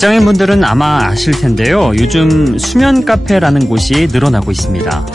직장인 분들은 아마 아실 텐데요. 요즘 수면 카페라는 곳이 늘어나고 있습니다.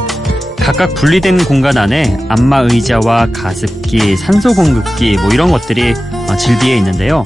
각각 분리된 공간 안에 안마 의자와 가습기, 산소 공급기 뭐 이런 것들이 질비해 있는데요.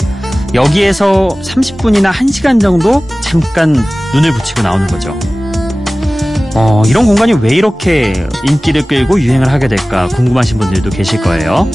여기에서 30분이나 1시간 정도 잠깐 눈을 붙이고 나오는 거죠. 어, 이런 공간이 왜 이렇게 인기를 끌고 유행을 하게 될까 궁금하신 분들도 계실 거예요.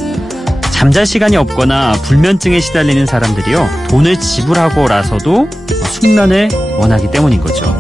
잠잘 시간이 없거나 불면증에 시달리는 사람들이요. 돈을 지불하고라서도 숙면을 원하기 때문인 거죠.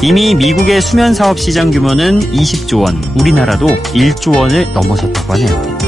이미 미국의 수면 사업 시장 규모는 20조 원, 우리나라도 1조 원을 넘어섰다고 하네요.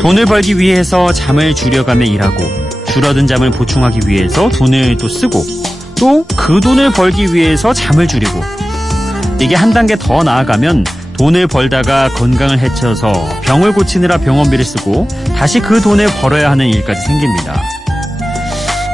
돈을 벌기 위해서 잠을 줄여가며 일하고 줄어든 잠을 보충하기 위해서 돈을 또 쓰고 또 그 돈을 벌기 위해서 잠을 줄이고 이게 한 단계 더 나아가면 돈을 벌다가 건강을 해쳐서 병을 고치느라 병원비를 쓰고 다시 그 돈을 벌어야 하는 일까지 생깁니다.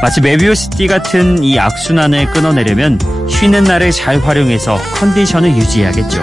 마치 뫼비우스띠 같은 이 악순환을 끊어내려면 쉬는 날을 잘 활용해서 컨디션을 유지해야겠죠.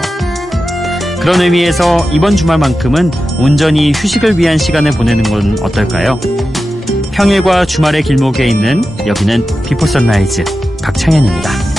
그런 의미에서 이번 주말만큼은 온전히 휴식을 위한 시간을 보내는 건 어떨까요? 평일과 주말의 길목에 있는 여기는 비포 선라이즈 박창현입니다.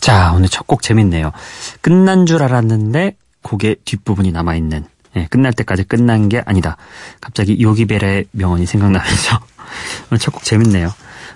자, 오늘 첫 곡 재밌네요. 끝난 줄 알았는데 곡의 뒷부분이 남아있는 예, 끝날 때까지 끝난 게 아니다. 갑자기 요기벨의 명언이 생각나면서 오늘 첫 곡 재밌네요.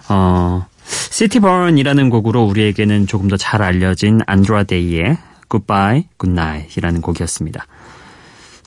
어, 시티번이라는 곡으로 우리에게는 조금 더 잘 알려진 안드라데이의 Goodbye, Goodnight이라는 곡이었습니다.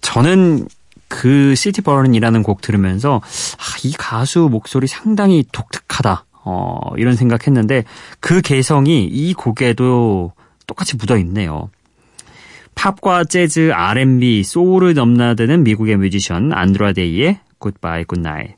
저는 그 시티번이라는 곡 들으면서 아, 이 가수 목소리 상당히 독특하다. 어, 이런 생각했는데 그 개성이 이 곡에도 똑같이 묻어 있네요. 팝과 재즈, R&B, 소울을 넘나드는 미국의 뮤지션 안드라데이의 Goodbye, Goodnight.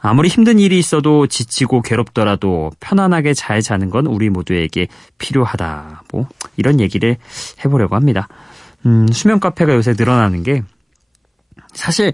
아무리 힘든 일이 있어도 지치고 괴롭더라도 편안하게 잘 자는 건 우리 모두에게 필요하다. 뭐 이런 얘기를 해보려고 합니다. 음, 수면 카페가 요새 늘어나는 게 사실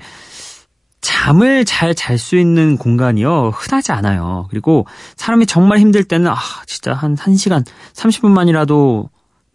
잠을 잘 잘 수 있는 공간이요 흔하지 않아요. 그리고 사람이 정말 힘들 때는 아 진짜 한 1시간 30분만이라도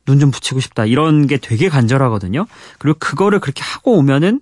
눈 좀 붙이고 싶다 이런 게 되게 간절하거든요. 그리고 그거를 그렇게 하고 오면은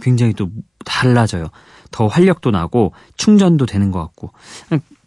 굉장히 또 달라져요. 더 활력도 나고 충전도 되는 것 같고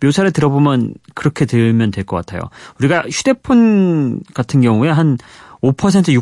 묘사를 들어보면 그렇게 들으면 될 것 같아요. 우리가 휴대폰 같은 경우에 한 5%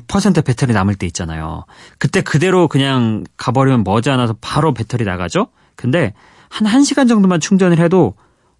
6% 배터리 남을 때 있잖아요. 그때 그대로 그냥 가버리면 머지않아서 바로 배터리 나가죠. 근데 한 1시간 정도만 충전을 해도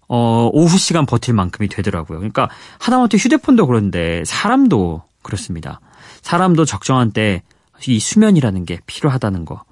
어, 오후 시간 버틸 만큼이 되더라고요. 그러니까 하다못해 휴대폰도 그런데 사람도 그렇습니다. 사람도 적정한 때 이 수면이라는 게 필요하다는 거.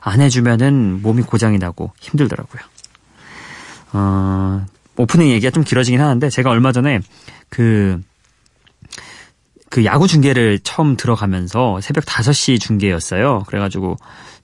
안 해주면은 몸이 고장이 나고 힘들더라고요. 어, 오프닝 얘기가 좀 길어지긴 하는데 제가 얼마 전에 그, 그 야구 중계를 처음 들어가면서 새벽 5시 중계였어요. 그래가지고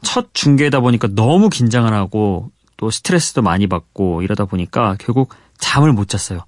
첫 중계다 보니까 너무 긴장을 하고 또 스트레스도 많이 받고 이러다 보니까 결국 잠을 못 잤어요.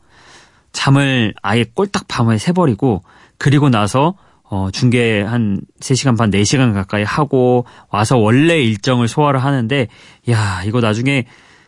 잠을 아예 꼴딱 밤에 새버리고 그리고 나서 어, 중계 한 3시간 반, 4시간 가까이 하고 와서 원래 일정을 소화를 하는데, 야, 이거 나중에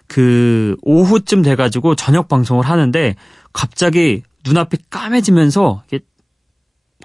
그 오후쯤 돼가지고 저녁 방송을 하는데 갑자기 눈앞이 까매지면서 이게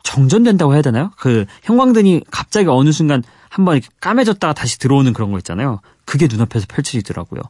정전된다고 해야 되나요? 그 형광등이 갑자기 어느 순간 한번 이렇게 까매졌다가 다시 들어오는 그런 거 있잖아요. 그게 눈앞에서 펼쳐지더라고요.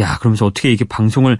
야, 그러면서 어떻게 이게 방송을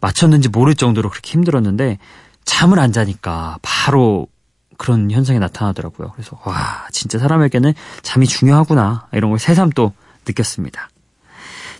마쳤는지 모를 정도로 그렇게 힘들었는데 잠을 안 자니까 바로 그런 현상이 나타나더라고요. 그래서 와 진짜 사람에게는 잠이 중요하구나 이런 걸 새삼 또 느꼈습니다.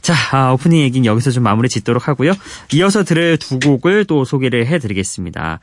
자 아, 오프닝 얘기는 여기서 좀 마무리 짓도록 하고요. 이어서 들을 두 곡을 또 소개를 해드리겠습니다.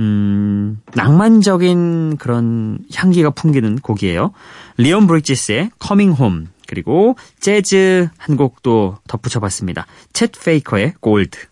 음, 낭만적인 그런 향기가 풍기는 곡이에요. 리온 브리지스의 Coming Home 그리고 재즈 한 곡도 덧붙여봤습니다. 챗 페이커의 골드.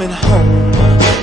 Coming home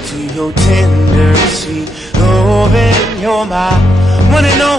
to your tender sweet loving. You're my one and only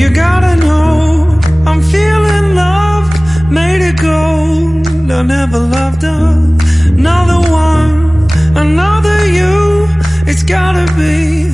You gotta know I'm feeling love made it gold. I never loved another one, another you. It's gotta be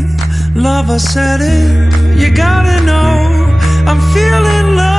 love. I said it. You gotta know I'm feeling love.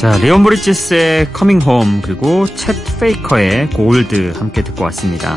자, 리온 브리지스의 Coming Home 그리고 쳇 페이커의 골드 함께 듣고 왔습니다.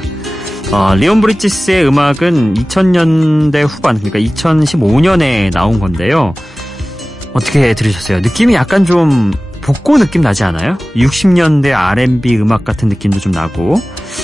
어, 리온 브리지스의 음악은 2000년대 후반, 그러니까 2015년에 나온 건데요. 어떻게 들으셨어요? 느낌이 약간 좀 복고 느낌 나지 않아요? 60년대 R&B 음악 같은 느낌도 좀 나고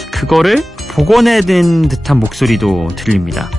그거를 복원해낸 듯한 목소리도 들립니다.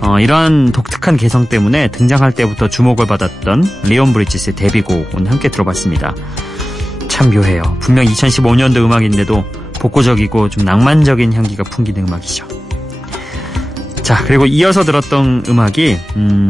어, 이러한 독특한 개성 때문에 등장할 때부터 주목을 받았던 리온 브리지스의 데뷔곡 오늘 함께 들어봤습니다. 참 묘해요. 분명 2015년도 음악인데도 복고적이고 좀 낭만적인 향기가 풍기는 음악이죠. 자, 그리고 이어서 들었던 음악이 음,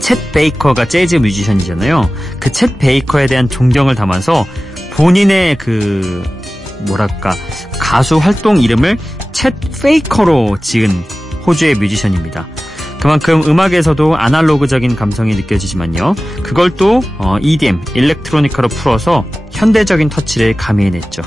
쳇 베이커가 재즈 뮤지션이잖아요. 그 쳇 베이커에 대한 존경을 담아서 본인의 그 뭐랄까 가수 활동 이름을 쳇 페이커로 지은 호주의 뮤지션입니다. 그만큼 음악에서도 아날로그적인 감성이 느껴지지만요. 그걸 또 어, EDM, 일렉트로니카로 풀어서 현대적인 터치를 가미해냈죠.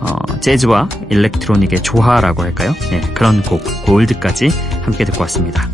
어, 재즈와 일렉트로닉의 조화라고 할까요? 네, 그런 곡 골드까지 함께 듣고 왔습니다.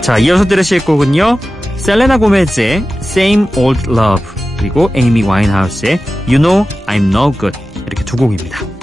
자, 이어서 들으실 곡은요. 셀레나 고메즈의 Same Old Love 그리고 에이미 와인하우스의 You Know I'm No Good 이렇게 두 곡입니다.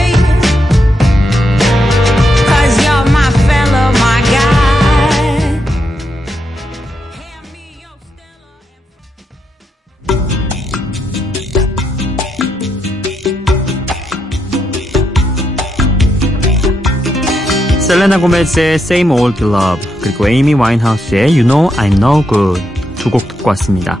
셀레나 고메즈의 Same Old Love 그리고 에이미 와인하우스의 You Know I Know Good 두 곡 듣고 왔습니다.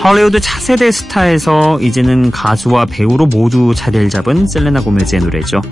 할리우드 차세대 스타에서 이제는 가수와 배우로 모두 자리를 잡은 셀레나 고메즈의 노래죠.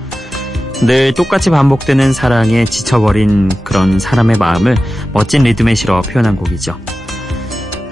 늘 똑같이 반복되는 사랑에 지쳐버린 그런 사람의 마음을 멋진 리듬에 실어 표현한 곡이죠.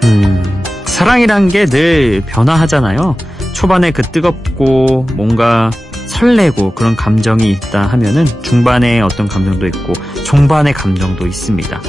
음, 사랑이란 게 늘 변화하잖아요. 초반에 그 뜨겁고 뭔가 설레고 그런 감정이 있다 하면은 중반에 어떤 감정도 있고 종반의 감정도 있습니다.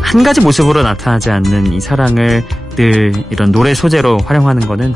한 가지 모습으로 나타나지 않는 이 사랑을 늘 이런 노래 소재로 활용하는 거는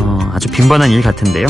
어, 아주 빈번한 일 같은데요.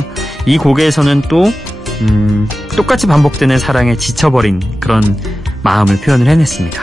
이 곡에서는 또 음, 똑같이 반복되는 사랑에 지쳐버린 그런 마음을 표현을 해냈습니다.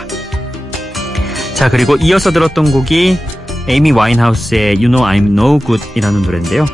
자 그리고 이어서 들었던 곡이 에이미 와인하우스의 You Know I'm No Good이라는 노래인데요.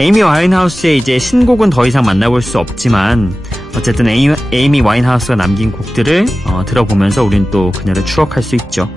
에이미 와인하우스의 이제 신곡은 더 이상 만나볼 수 없지만 어쨌든 에이미, 에이미 와인하우스가 남긴 곡들을 어, 들어보면서 우린 또 그녀를 추억할 수 있죠.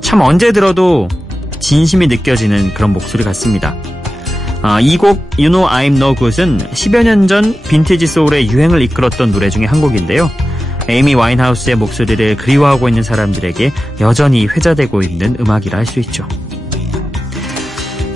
참 언제 들어도 진심이 느껴지는 그런 목소리 같습니다. 아, 이곡 You Know I'm No Good은 10여 년 전 빈티지 소울의 유행을 이끌었던 노래 중에 한 곡인데요. 에이미 와인하우스의 목소리를 그리워하고 있는 사람들에게 여전히 회자되고 있는 음악이라 할 수 있죠.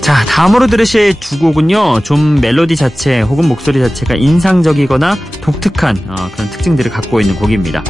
자, 다음으로 들으실 두 곡은요, 좀 멜로디 자체 혹은 목소리 자체가 인상적이거나 독특한 어, 그런 특징들을 갖고 있는 곡입니다.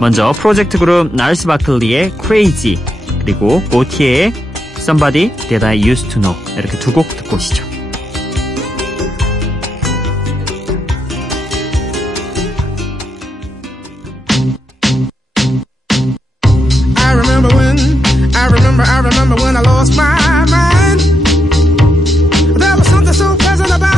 먼저 프로젝트 그룹 날스 바클리의 Crazy 그리고 고티에의 Somebody That I Used to Know 이렇게 두 곡 듣고 오시죠.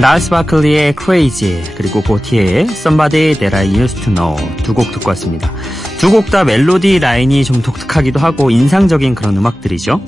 나스 바클리의 Crazy 그리고 고티에의 Somebody That I Used to Know 두 곡 듣고 왔습니다. 두 곡 다 멜로디 라인이 좀 독특하기도 하고 인상적인 그런 음악들이죠.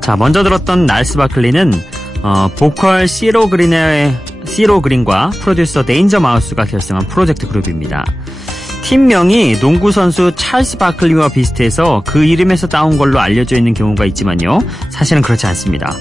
자 먼저 들었던 나스 바클리는 어, 보컬 시로 그린의 시로 그린과 프로듀서 데인저 마우스가 결성한 프로젝트 그룹입니다. 팀명이 농구 선수 찰스 바클리와 비슷해서 그 이름에서 따온 걸로 알려져 있는 경우가 있지만요. 사실은 그렇지 않습니다.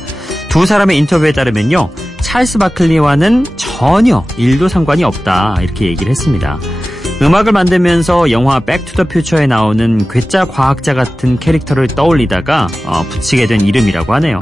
두 사람의 인터뷰에 따르면요. 찰스 바클리와는 전혀 일도 상관이 없다 이렇게 얘기를 했습니다. 음악을 만들면서 영화 Back to the Future에 나오는 괴짜 과학자 같은 캐릭터를 떠올리다가 어, 붙이게 된 이름이라고 하네요.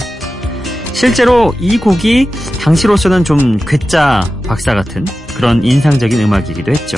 실제로 이 곡이 당시로서는 좀 괴짜 박사 같은 그런 인상적인 음악이기도 했죠.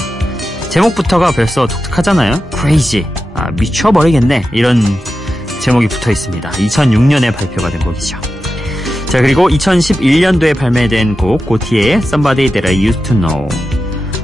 제목부터가 벌써 독특하잖아요. Crazy. 아, 미쳐버리겠네. 이런 제목이 붙어 있습니다. 2006년에 발표가 된 곡이죠. 자, 그리고 2011년도에 발매된 곡 고티에의 Somebody That I Used to Know.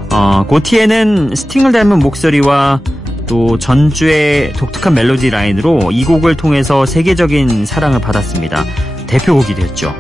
어, 고티에는 스팅을 닮은 목소리와 또 전주의 독특한 멜로디 라인으로 이 곡을 통해서 세계적인 사랑을 받았습니다. 대표곡이 됐죠.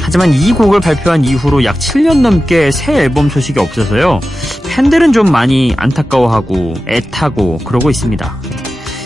하지만 이 곡을 발표한 이후로 약 7년 넘게 새 앨범 소식이 없어서요. 팬들은 좀 많이 안타까워하고 애타고 그러고 있습니다.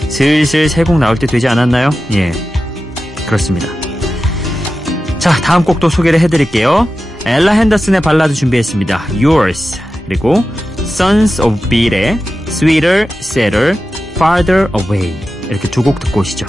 슬슬 새 곡 나올 때 되지 않았나요? 예. 그렇습니다. 자, 다음 곡도 소개를 해드릴게요. 엘라 핸더슨의 발라드 준비했습니다. Yours. 그리고 Sons of Beat의 Sweeter, Sadder, Farther Away. 이렇게 두 곡 듣고 오시죠.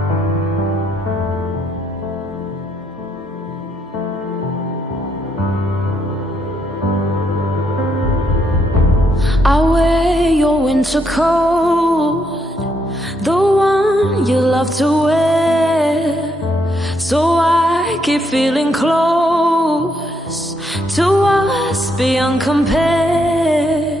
Us beyond compare.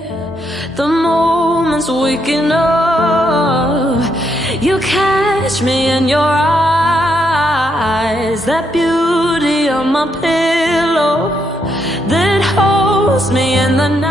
The moments waking up, you catch me in your eyes. That beauty on my pillow that holds me in the night.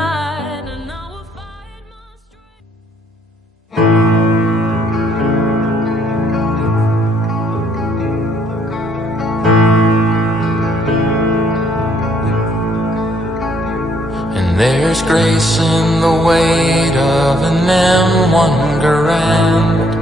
In the weight of an M1 Garand.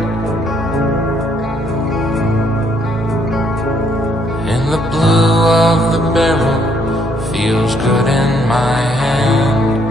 And the blue of the barrel feels good in my hand.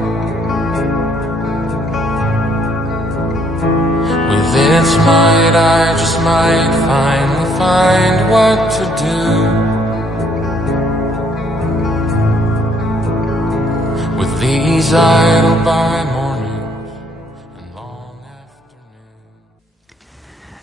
With its might, I just might finally find what to do.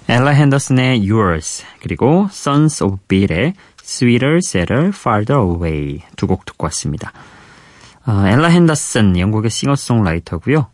엘라 핸더슨의 Yours 그리고 Sons of Bill의 Sweeter, Sadder, Farther Away 두 곡 듣고 왔습니다. 어, 엘라 핸더슨 영국의 싱어송라이터고요.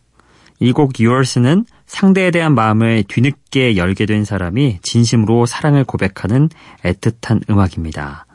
이 곡 Yours는 상대에 대한 마음을 뒤늦게 열게 된 사람이 진심으로 사랑을 고백하는 애틋한 음악입니다.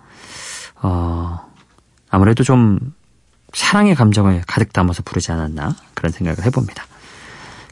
어, 아무래도 좀 사랑의 감정을 가득 담아서 부르지 않았나 그런 생각을 해봅니다.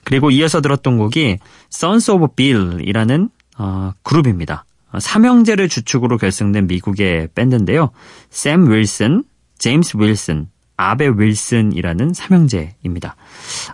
그리고 이어서 들었던 곡이 Sons of Bill이라는 어, 그룹입니다. 삼형제를 주축으로 결성된 미국의 밴드인데요. 샘 윌슨, 제임스 윌슨, 아베 윌슨이라는 삼형제입니다.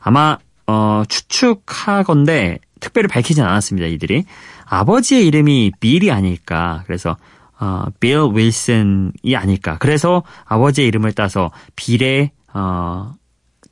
아마 어, 추측하건데 특별히 밝히진 않았습니다. 이들이 아버지의 이름이 빌이 아닐까. 그래서 어, 빌 윌슨이 아닐까. 그래서 아버지의 이름을 따서 빌의 어,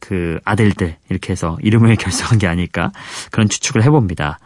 그 아들들 이렇게 해서 이름을 결성한 게 아닐까 그런 추측을 해봅니다.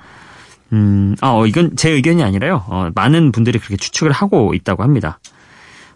음, 어, 이건 제 의견이 아니라요. 어, 많은 분들이 그렇게 추측을 하고 있다고 합니다.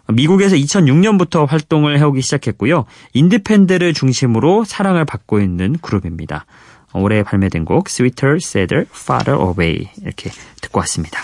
미국에서 2006년부터 활동을 해오기 시작했고요. 인디 팬들을 중심으로 사랑을 받고 있는 그룹입니다. 올해 발매된 곡 Sweeter, Sadder, Farther Away 이렇게 듣고 왔습니다.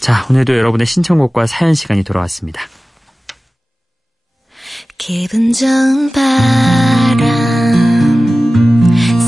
자, 오늘도 여러분의 신청곡과 사연 시간이 돌아왔습니다. 기분 좋은 바람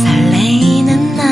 설레이는 날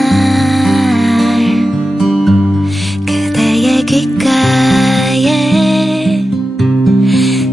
그대의 귓가에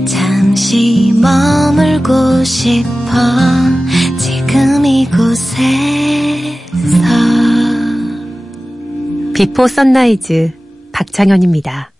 잠시 머물고 싶어 지금 이곳에서 비포 선라이즈 박창현입니다.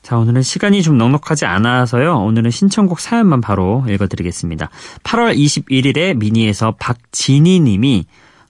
자, 오늘은 시간이 좀 넉넉하지 않아서요. 오늘은 신청곡 사연만 바로 읽어드리겠습니다. 8월 21일에 미니에서 박진희 님이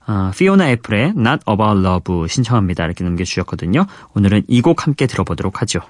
어, 피오나 애플의 Not About Love 신청합니다. 이렇게 남겨주셨거든요. 오늘은 이 곡 함께 들어보도록 하죠.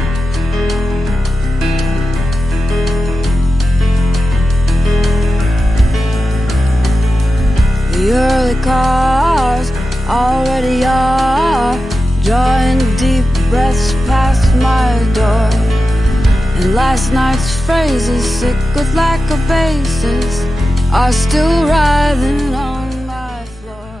Last night's phrases, sick with lack of basis, are still writhing on my floor.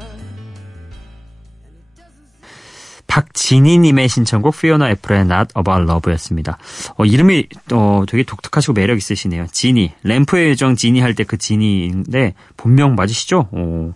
박진희님의 신청곡 피오나 애플의 Not About Love였습니다. 어, 이름이 어, 되게 독특하시고 매력 있으시네요. 지니 램프의 요정 지니 할 때 그 지니인데 본명 맞으시죠? 오.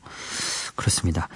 그렇습니다.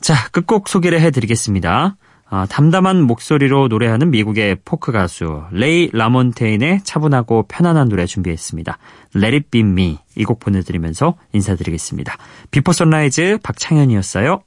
자, 끝곡 소개를 해드리겠습니다. 아, 담담한 목소리로 노래하는 미국의 포크 가수 레이 라몬테인의 차분하고 편안한 노래 준비했습니다. Let It Be Me 이 곡 보내드리면서 인사드리겠습니다. 비포 선라이즈 박창현이었어요.